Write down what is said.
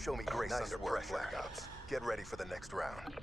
Show me oh, grace Nice under work, pressure. Black Ops. Get ready for the next round.